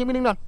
ยิงไปหนึ่งก่อน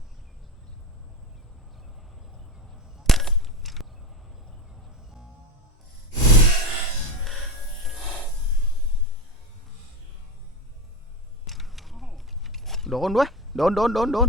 โดนด้วย โดนโดนโดนโดน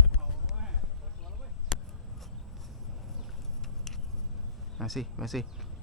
มาสิ มาสิ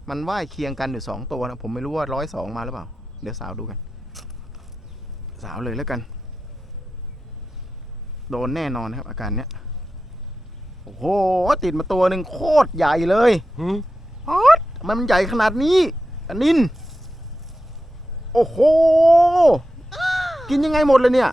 มันว่ายเคียงกันอยู่สองตัวนะ ผมไม่รู้ว่าร้อยสองมาหรือเปล่า เดี๋ยวสาวดูกัน สาวเลยแล้วกัน โดนแน่นอนครับ อาการเนี้ย โอ้โห ติดมาตัวหนึ่งโคตรใหญ่เลยฮอตทำไมมันใหญ่ขนาดนี้อันนิน โอ้โห กินยังไงหมดเลยเนี่ย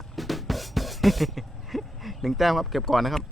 หนึ่งแต้มครับ เก็บก่อนนะครับ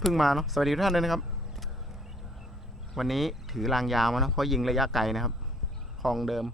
เพิ่งมาเนาะ สวัสดีทุกท่านเลยนะครับ วันนี้ถือรางยาวมานะเพราะยิงระยะไกลนะครับ คลองเดิม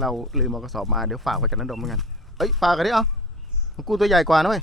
เราลืมเอากระสอบมาเดี๋ยวฝากไว้กับนันดมเหมือนกันเอ้ยฝากกันดิเอะของกูตัวใหญ่กว่านะเว้ย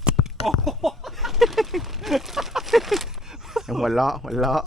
หัวเราะหัวเราะ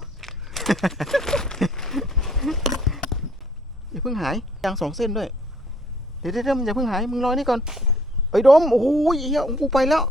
อย่าเพิ่งหายยางสองเส้นด้วย เดี๋ยวเดี๋ยวเดี๋ยวมึงอย่าเพิ่งหายมึงรอนี่ก่อนไอ้ดมโอ้โหเหี้ยของกูไปแล้ว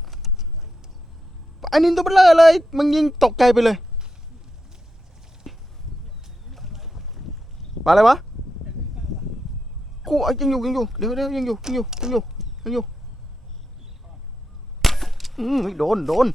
อันนี้ตัวเบลอเลยมึงยิงตกใจไปเลยปลาอะไรวะ กูเอายังอยู่ยังอยู่เดี๋ยวเดี๋ยวยังอยู่ยังอยู่ยังอยู่ยังอยู่อืมเฮ้โดนโดน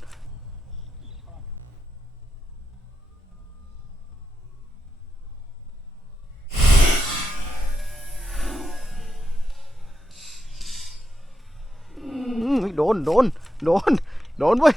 อืมเฮ้โดนโดนโดนโดนเว้ย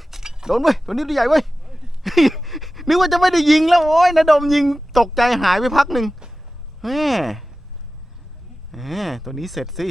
โดนเว้ยตัวนี้ตัวใหญ่เว้ยนึกว่าจะไม่ได้ยิงแล้วโอ้ยนะดมยิงตกใจหายไปพักหนึ่งแมแหม ตัวนี้เสร็จสิ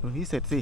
ตัวนี้เสร็จสิ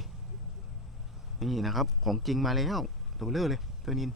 นี่นะครับ ของจริงมาแล้ว ตัวเบลอเลย ตัวนิน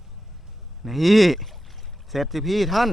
นี่ เสร็จสิพี่ท่าน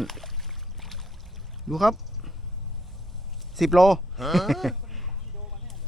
ดูครับ สิบโล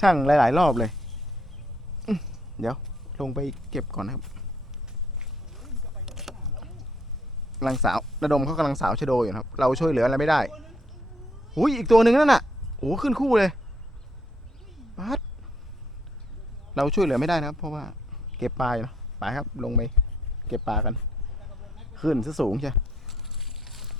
ช่างหลาย ๆ รอบเลยอื้อเดี๋ยว ลงไปเก็บก่อนนะครับกำลังสาวระดมเขากำลังสาวชะโดอยู่นะครับ เราช่วยเหลืออะไรไม่ได้ อุ้ยอีกตัวหนึ่งนั่นน่ะ โอ้โหขึ้นคู่เลย ปัด เราช่วยเหลือไม่ได้นะครับ เพราะว่าเก็บปลายนะไปครับลงไปเก็บปลากัน ขึ้นซะสูงใช่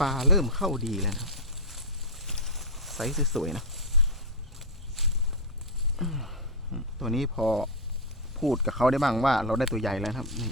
ปลาเริ่มเข้าดีแล้วนะไซส์สวยๆนะตัวนี้พอพูดกับเขาได้บ้างว่าเราได้ตัวใหญ่แล้วครับนี่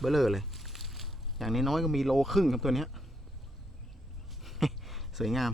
เบลเลอร์เลย อย่างน้อยก็มีโลครึ่งครับตัวนี้สวยงาม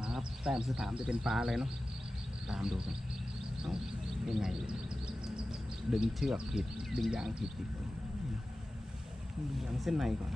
มาครับ แต้มสถามจะเป็นปลาอะไรเนาะตามดูกันเอ้ายังไง ดึงเชือกผิด ดึงยางผิดติดดึงยางเส้นในก่อน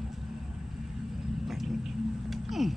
อืม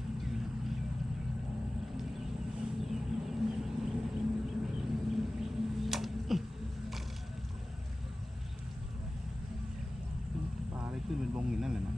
ปลาอะไรขึ้นเป็นวงอยู่นั่นแหละนะ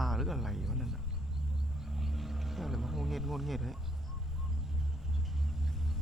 าหรืออะไรวะนั่นน่ะอะไรมางงเงียดงงเงียดเลย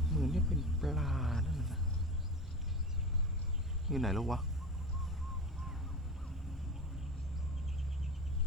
เหมือนจะเป็นปลานั่นน่ะอยู่ไหนแล้ววะ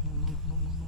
นู่นนู่นนู่น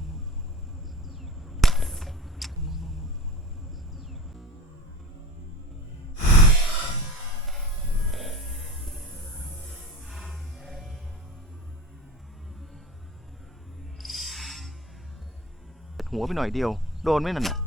หัวไปหน่อยเดียว โดนไหมนั่นน่ะ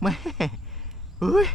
ไม่เฮ้ย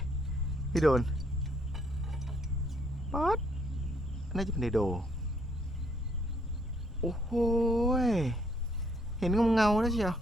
ไม่โดนป๊อดน่าจะเป็นไดโด โอ้โหยเห็นเงาเงาๆแล้วเชียว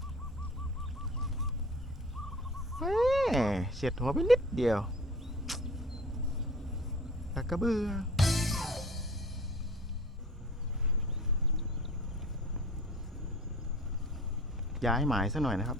แหม่เฉียดหัวไปนิดเดียวตะกระเบือ ย้ายหมายซะหน่อยนะครับ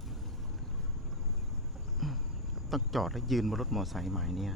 ต้องจอดและยืนบนรถมอไซค์หมายเนี่ย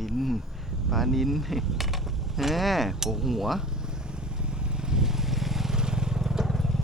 นินปลานินแหมโผหัว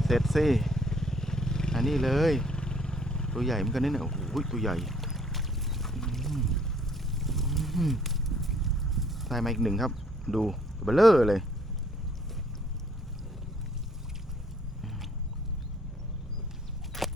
เสร็จสิ อันนี้เลย ตัวใหญ่เหมือนกันนะเนี่ยโอ้โหตัวใหญ่ใส่มาอีกหนึ่งครับ ดูเบลเลอร์เลย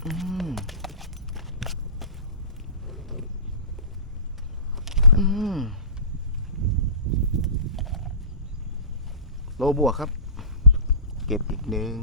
อืมอืมโล บวกครับ เก็บอีกหนึ่ง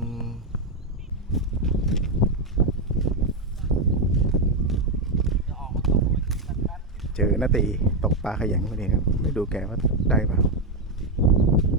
เจอนาตีตกปลาขยันพอดีครับไปดูแกว่าได้เปล่า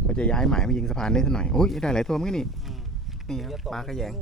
ก็จะย้ายหมายมายิงสะพานได้สักหน่อยโอ้ยได้หลายตัวเหมั้งนี่นี่ครับปลาขยัน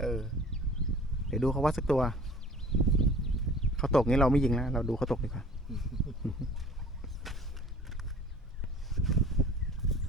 เออ เดี๋ยวดูเขาวัดสักตัวเขาตกงี้เราไม่ยิงแล้วเราดูเขาตกดีกว่า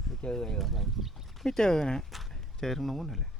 ไม่ เจอเลยเหรอไปไม่เจอนะเจอตรงโน้นนั่นแหละ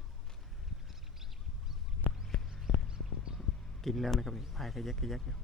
กินแล้วนะครับนี่พายขยักขยักอยู่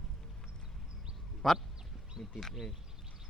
ไม่ติดเลย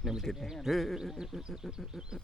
ยังไม่ติดเลยเออเออเออเออเออเออเออเออ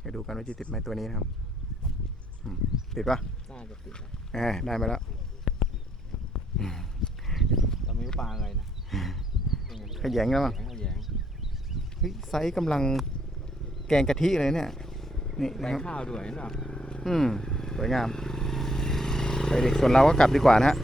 ให้ดูกันว่าจะติดไหมตัวนี้นะครับอืมติดปะน่าจะติดนะแหมได้มาแล้วเราไม่รู้ปลาอะไรนะขยงแล้วมั้งขยง เฮ้ยไซส์กำลัง แกงกะทิเลยเนี่ย นี่ใบนะครับ ข้าวด้วยนะอืมสวยงามไปดิส่วนเราก็กลับดีกว่านะฮะ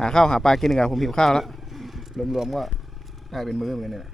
หาข้าวหาปลากินดีกว่าผมหิวข้าวแล้วรวมๆก็ได้เป็นมื้อเหมือนกันเนี่ย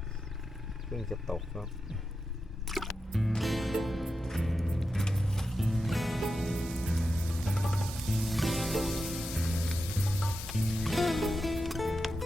เพิ่งจะตกครับ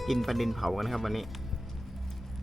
กินปลาดินเผากันนะครับวันนี้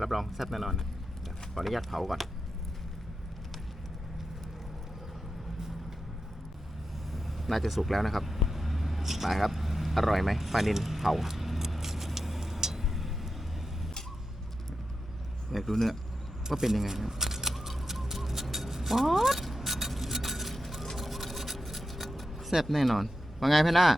รับรองแซ่บแน่นอนนะเดี๋ยวขออนุญาตเผาก่อน น่าจะสุกแล้วนะครับไปครับ อร่อยไหมปลาดินเผาอยากดูเนื้อว่าเป็นยังไงนะป๊อดแซ่บแน่นอน ว่าไงพ่อหน้า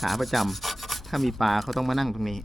ขาประจำ ถ้ามีปลาเขาต้องมานั่งตรงนี้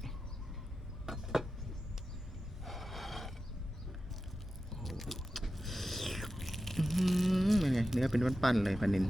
อื้อหือเป็นไง เนื้อเป็นปั้นๆเลยปลานิน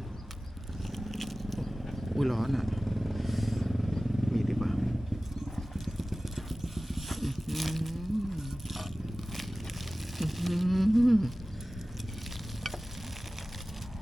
อุ้ยร้อนอะ มีดีกว่าอื้อหืออื้อหือ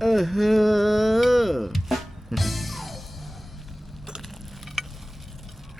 เออเฮ้อ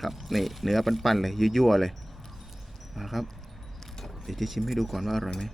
ครับ นี่ เนื้อปั้นๆเลย ยั่วๆเลย มาครับ เดี๋ยวจะชิมให้ดูก่อนว่าอร่อยไหม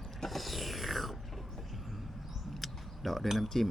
เดาะด้วยน้ำจิ้ม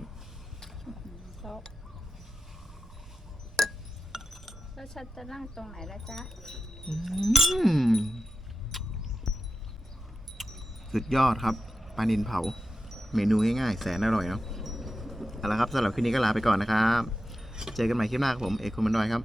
แล้ว แล้วฉันจะนั่งตรงไหนละจ๊ะ อืมสุดยอดครับปลานินเผา เมนูง่ายๆ แสนอร่อยเนาะเอาละครับสำหรับคลิปนี้ก็ลาไปก่อนนะครับ เจอกันใหม่คลิปหน้าครับผม เอกคมมันดอยครับ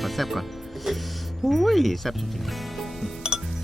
ขอแซบก่อนอุ้ยแซบจริง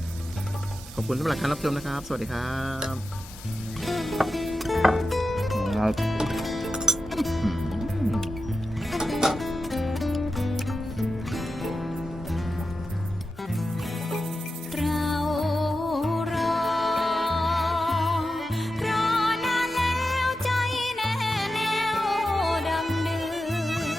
ๆขอบคุณสำหรับการรับชมนะครับ สวัสดีครับ